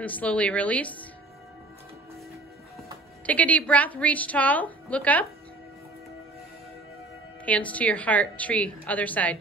and slowly release. Take a deep breath, reach tall, look up. Hands to your heart, tree, other side.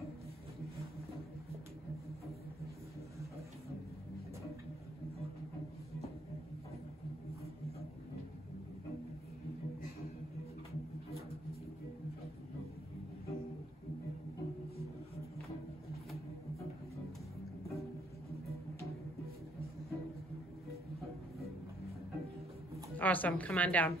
Awesome, come on down.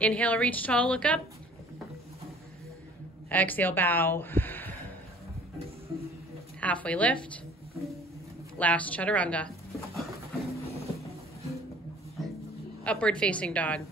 Inhale, reach tall, look up. Exhale, bow. Halfway lift. Last chaturanga. Upward facing dog.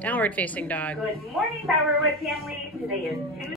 Downward facing dog. Good morning, Powerwood family. Today is Tuesday.